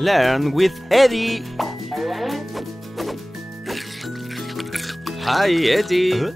Learn with Eddie. Hi, Eddie. Huh?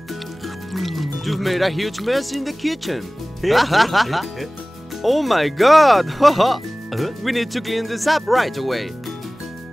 You've made a huge mess in the kitchen. oh my god! We need to clean this up right away.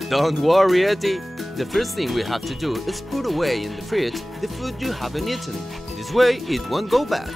Don't worry, Eddie. The first thing we have to do is put away in the fridge the food you haven't eaten. This way it won't go bad.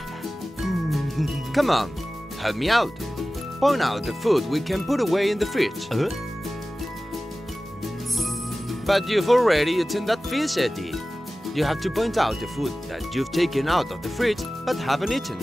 Come on, help me out. Point out the food we can put away in the fridge. uh, But you've already eaten that fish, Eddie. You have to point out the food that you've taken out of the fridge but haven't eaten.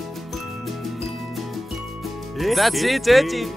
That's it, Eddie.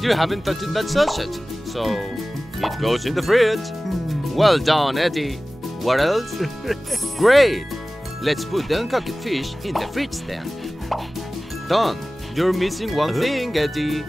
You haven't touched that sausage, so it goes in the fridge. Well done, Eddie. What else? Great. Let's put the uncooked fish in the fridge then. Done. You're missing one thing, Eddie.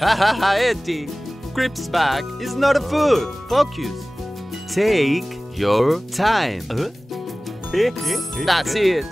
Ha ha ha, Eddie. Crips bag is not a food. Focus. Take your time. That's it.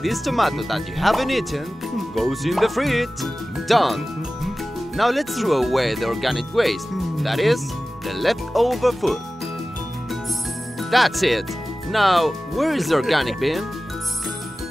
This tomato that you haven't eaten goes in the fridge. Done. Now let's throw away the organic waste. That is, the leftover food. That's it. Now, where is the organic bin?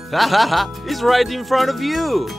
Ha ha ha! It's right in front of you.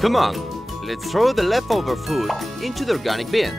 Come on, let's throw the leftover food into the organic bin.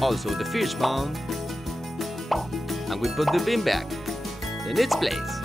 Also the fish bone. And we put the bin back in its place.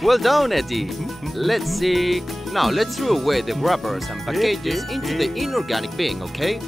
Well done, Eddie. Let's see. Now let's throw away the wrappers and packages into the inorganic bin, okay?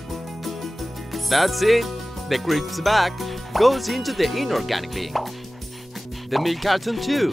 That's it. The crisps bag goes into the inorganic bin. The milk carton too.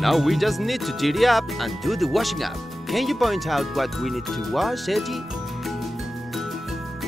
Now we just need to tidy up and do the washing up. Can you point out what we need to wash, Eddie?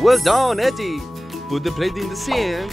Well done, Eddie. Put the plate in the sink.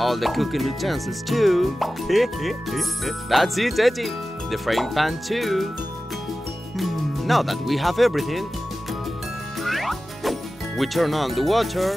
All the cooking utensils too. That's it, Eddie. The frying pan too. Now that we have everything, we turn on the water,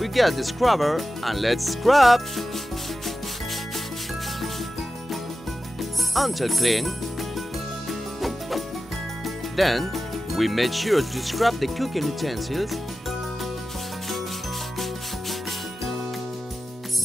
we get the scrubber, and let's scrub until clean. Then we make sure to scrub the cooking utensils.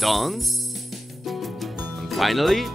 Done. And finally,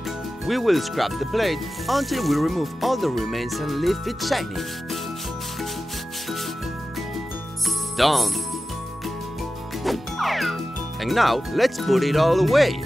we will scrub the plate until we remove all the remains and leave it shiny. Done. And now, let's put it all away.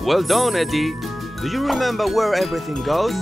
Well done, Eddie. Do you remember where everything goes?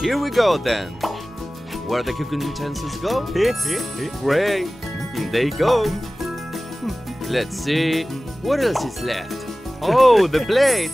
Here we go then. Where the cooking utensils go? Great. In they go. Let's see. What else is left? Oh, the plate.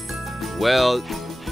Well,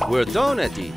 we're done, Eddie.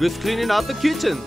With cleaning out the kitchen.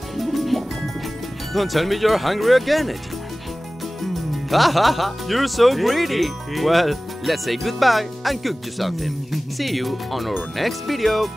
Don't tell me you're hungry again, Eddie. Hmm. Ha ha ha! You're so greedy! Well, let's say goodbye and cook you something. See you on our next video.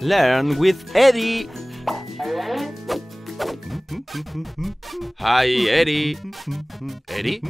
Learn with Eddie. Hi, Eddie. Eddie?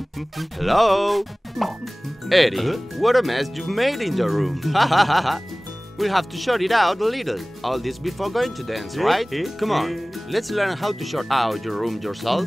Hello? Eddie, what a mess you've made in your room. We'll have to sort it out a little. All this before going to dance, right? Come on, let's learn how to sort out your room yourself.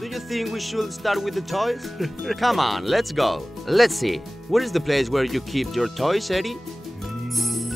Do you think we should start with the toys? Come on, let's go. Let's see. Where is the place where you keep your toys, Eddie?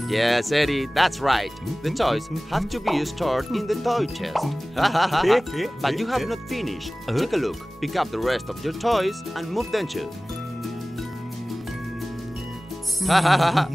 Yes, Eddie, that's right. The toys have to be stored in the toy chest. but you have not finished. Uh-huh. Take a look. Pick up the rest of your toys and move them too.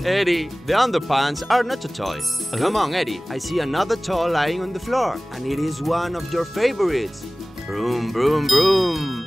Eddie, the underpants are not a toy. Uh-huh. Come on, Eddie. I see another toy lying on the floor, and it is one of your favorites. Broom, broom, broom.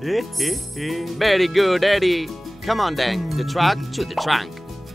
Very good, Eddie. Come on then, the truck to the trunk.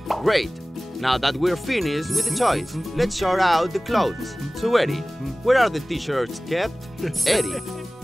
Great. Now that we're finished with the toys, let's sort out the clothes. So, Eddie, where are the t-shirts kept? Eddie,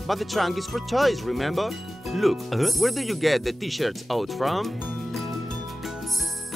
but the trunk is for toys, remember? Look, Uh-huh. where do you get the t-shirts out from?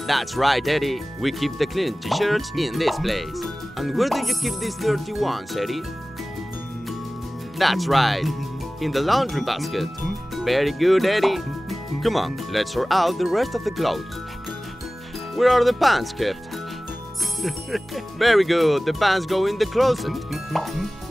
That's right, Eddie. We keep the clean t-shirts in this place. And where do you keep these dirty ones, Eddie? That's right, in the laundry basket. Very good, Eddie. Come on, let's sort out the rest of the clothes. Where are the pants kept? Very good, the pants go in the closet.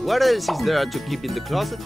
What else is there to keep in the closet?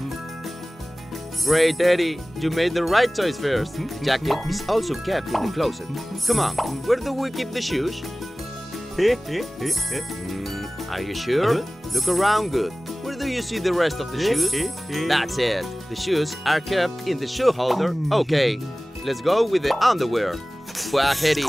Great, Eddie. You made the right choice first. The jacket is also kept in the closet. Come on, where do we keep the shoes? Mm, are you sure? Uh-huh. Look around good. Where do you see the rest of the shoes? That's it. The shoes are kept in the shoe holder. Okay, let's go with the underwear. Wow, Eddie,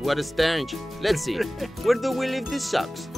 what a stench. Let's see. Where do we leave these socks?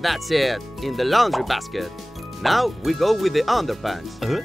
That's it, in the laundry basket. Now we go with the underpants. Uh-huh.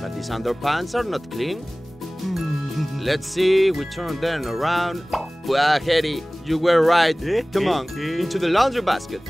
But these underpants are not clean. Let's see, we turn them around. Well, Eddie, you were right. Eh, Come eh, on, eh. into the laundry basket.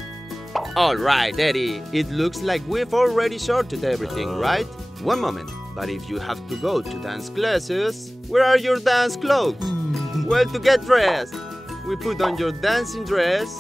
All right, Eddie, it looks like we've already sorted everything, uh. right? One moment, but if you have to go to dance classes, where are your dance clothes? Well, to get dressed, we put on your dancing dress,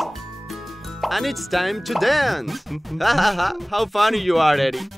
and it's time to dance. How funny you are, Eddie.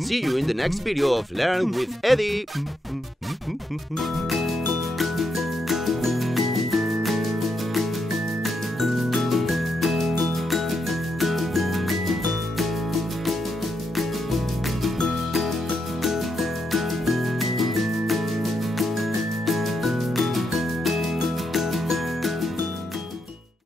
See you in the next video of Learn with Eddie.